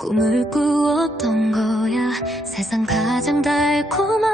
꿈을 꾸었던 거야. 세상 가장 달콤한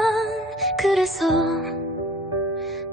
그래서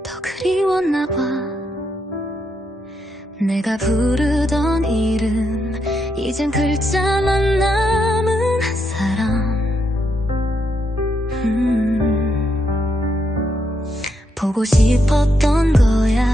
더 그리웠나 봐. 내가 부르던 이름 이젠 글자만 남은 사람. 음. 보고 싶었던 거야.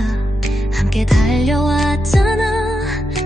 함께 달려왔잖아.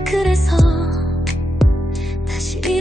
그래서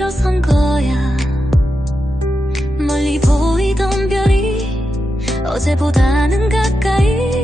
일어선 거야. 멀리 보이던 별이 어제보다는 가까이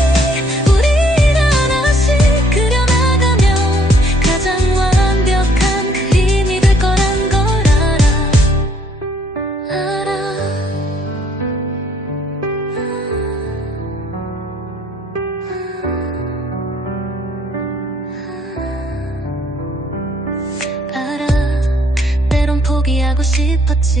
싶었지.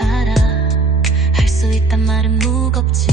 알아 할 수 있단 말은 무겁지